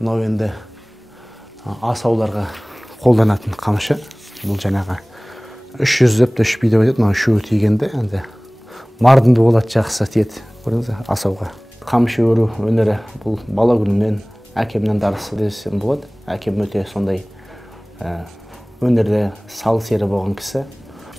мынау енді асауларға қолданатын қамшы. Бұл жаңағы үш жүзіп үш би деп айтады мына үшеуі тигенде. Енді мардымды болады жақсы тиеді. Көрдіңіз ба асауға қамшы өру өнері бұл бала күнімнен әкемнен дарысы десем болады. Әкем өте сондай ә, өнерде сал сері болған кісі.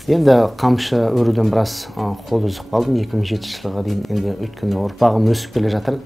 Енді қамшы өруден біраз қол үзіп қалдым. 2007 жылға дейін енді өйткені ұрпағым өсіп келе жатыр.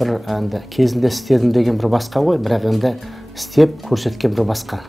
Бір енді кезінде істедім деген бір басқа ғой бірақ енді істеп көрсеткен бір басқа.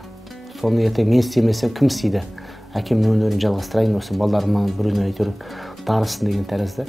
Соны ертең мен істемесем кім істейді? Әкемнің өнерін жалғастырайын осы балаларыма біреуіне әйтеуір дарысын деген тәрізді.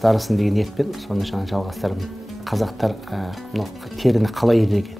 Дарысын деген ниетпен соны жаңа жалғастырдым. Қазақтар мынау теріні қалай илеген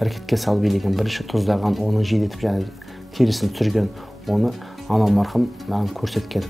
іркітке салып илеген бірінші тұздаған оны жиілетіп жаңағы терісін түсірген оны анау марқұм маған көрсеткен.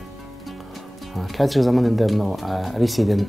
Қазіргі заман енді мынау ресейден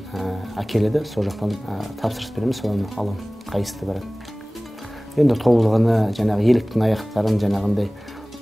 әкеледі. Сол жақтан тапсырыс береміз. Содан аламын қайысты барады. Енді тобылғыны жаңағы еліктің аяқтарын жаңағындай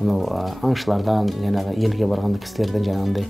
мынау аңшылардан жаңағы елге барған кісілерден жаңағындай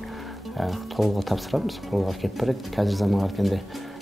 тобылғы тапсырамыз. Тобылғы әкеліп береді қазіргі заманға енді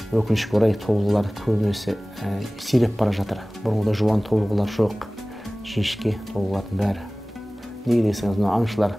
өкінішке орай тобылғылар көбінесе сиреп бара жатыр. Бұрынғыдай жуан тобылғылар жоқ. Жіңішке тобылғылардың бәрі. Неге десеңіз мына аңшылар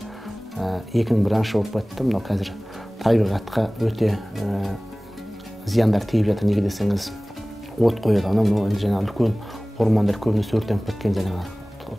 екінің бір аңшы болып кетті мынау қазір табиғатқа өте зияндар тиіп жатыр. Неге десеңіз от қояды. Анау мынау енді жаңағы үлкен ормандар көбінесе өртеніп кеткен жаңағы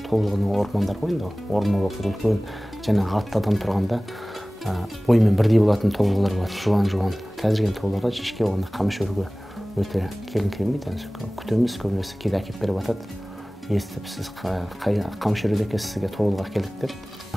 тобылғының ормандары ғой енді. Орман болып үлкен жаңағы аттадан тұрғанда бойымен бірдей болатын тобылғылар болады жуан жуан. Қазіргі тобылғылар жіңішке оны қамшы өруге өте келін келмейді. Күтеміз. Көбінесе кейде әкеліп беріп жатады естіп сіз қамшы өруде екенсіз сізге тобылғы әкелдік деп.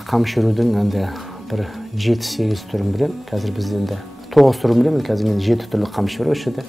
Қамшы өрудің енді бір жеті сегіз түрін білемін қазір бізде енді тоғыз түрін білемін қазір мен жеті түрлі қамшы бар осы жерде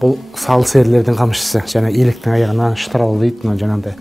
бұл сал серілердің қамшысы жаңа еліктің аяғынан штырал дейді мына жаңағыдай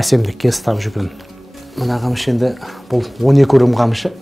әсемдікке ұстап жүрген мына қамшы енді бұл он екі өрім қамшы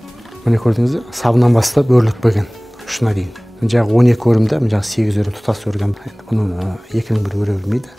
міне көрдіңіз бе сабынан бастап өрлік бөлген ұшына дейін мына жағы он екі өрімді мына жағы сегіз өрім тұтас өрген бұны екінің бірі өре бермейді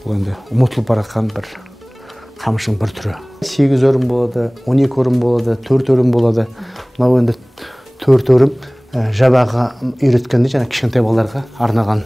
бұл енді ұмытылып бара жатқан бір қамшының бір түрі сегіз өрім болады он екі өрім болады төрт өрім болады. Мынау енді төрт өрім жабаға үйреткенде жаңағы кішкентай балаларға арнаған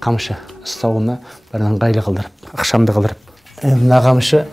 қамшы ұстауына бір ыңғайлы қылдырып ықшамды қылдырып. Мына қамшы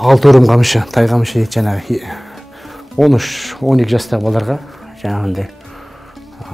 алты өрім қамшы тай қамшы дейді жаңағы он үш он екі жастағы балаларға жаңағындай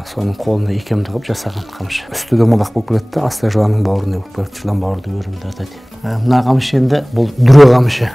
соның қолына икемді қылып жасаған қамшы. Үсті домалақ болып келеді да асты жыланның бауырындай болып келеді жылан бауырды өрімді атады мына қамшы енді бұл дүре қамшы.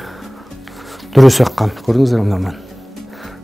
Дүре соққан көрдіңіздер ме мынаны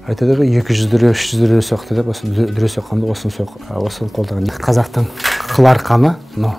айтады ғой екі жүз дүре үш жүз дүре соқты деп осы дүре соққанда осыны соқ осыны қолдаған. Қазақтың қыл арқаны мынау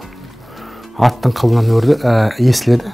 аттың қылынан өрді есіледі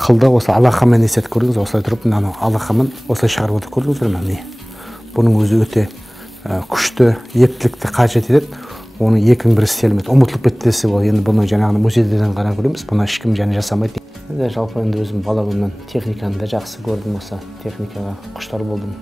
қылды осы алақанмен еседі көрдіңіз? Осылай тұрып мынаны алақанмен осылай шығарып отыр көрдіңіздер ме міне бұның өзі өте күшті ептілікті қажет етеді. Оның екінің бірі істелмейді ұмытылып кетті десе болады енді бұны жаңағы музейден ғана көреміз. Бұны ешкім және жасамайды. Енді жалпы енді өзім бала күнімнен техниканы да жақсы көрдім осы техникаға құштар болдым.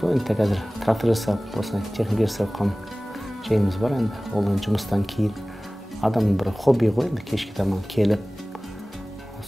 Сол енді қазір трактор жасап осындай техника жасап жатқан жайымыз бар енді. Ол енді жұмыстан кейін адамның бір хобби ғой енді кешке таман келіп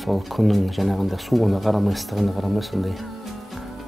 сол күннің жаңағындай суығына қарамай ыстығына қарамай сондай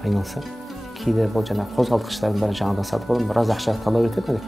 айналысамын кейде бұл жаңағы қозғалтқыштардың бәрін жаңадан сатып аламын біраз ақша талап етеді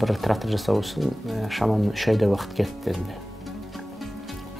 бір трактор жасау үшін шамамен үш айдай уақыт кетті енді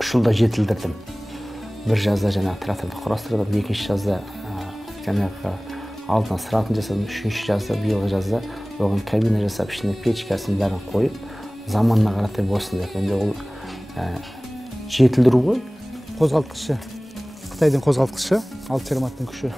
үш жылда жетілдірдім. Бір жазда жаңағы тракторды құрастырдым екінші жазда жаңағы алдына сыратын жасадым үшінші жазда биылғы жазда оған кабина жасап ішіне печкасын бәрін қойып заманына қаратай болсын деп. Енді ол жетілдіру ғой. Қозғалтқышы. Қытайдың қозғалтқышы алты жиырма аттың күші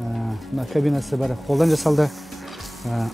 мына кабинасы бәрі қолдан жасалды.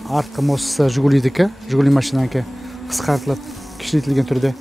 Артқы моссасы жигулидікі жигули машинанікі қысқартылып кішірейтілген түрде.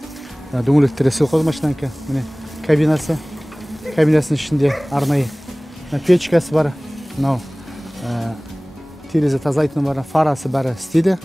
Дөңгелектері силхоз машинанікі міне кабинасы кабинасының ішінде арнайы печкасы бар мынау терезе тазалайтыны бар фарасы бәрі істейді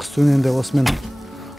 қыстыгүні енді осымен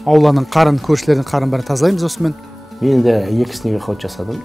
ауланың қарын көршілердің қарын бәрін тазалаймыз осымен мен де екісіне ход жасадым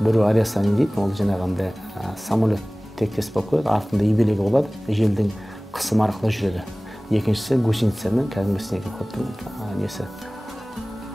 біреу ариасани дейді ол жаңағындай самолет тектес болып келеді артында ибелегі болады желдің қысымы арқылы жүреді екіншісі гусеницамен кәдімгі снегоходтың несі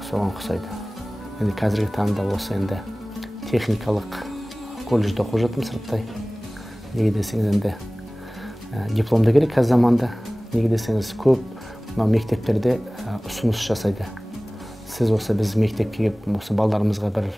соған ұқсайды. Енді қазіргі таңда осы енді техникалық колледжде оқып жатырмын сырттай. Неге десеңіз енді диплом да керек қазір заманда. Неге десеңіз көп мынау мектептерде ұсыныс жасайды. Сіз осы біз мектепке келіп осы балдарымызға бір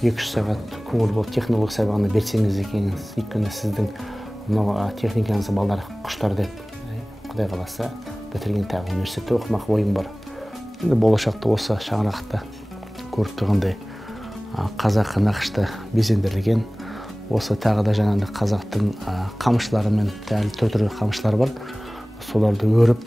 екі үш сағат көңіл болып технология сабағына берсеңіз екен өйткені сіздің мынау а, техникаңызды балдар құштар деп ә, құдай қаласа бітірген тағы университетте оқымақ ойым бар. Енді болашақта осы шаңырақта көріп тұрғандай а, қазақы нақышта безендірілген осы тағы да жаңағыдай қазақтың қамшылары мен түр түрлі қамшылар бар. Соларды өріп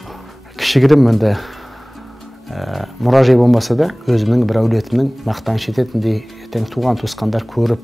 кішігірім енді ә, мұражай болмаса да өзімнің бір әулетімнің мақтаныш ететіндей ертең туған туысқандар көріп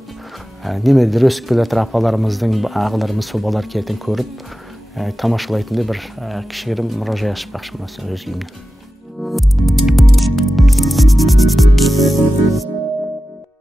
ә, немерелер өсіп келе жатыр апаларымыздың ағаларымыз сол балалар ертең көріп ә, тамашалайтындай бір ә, кішігірім мұражай ашпақшымын өз үйімнен. Thank you.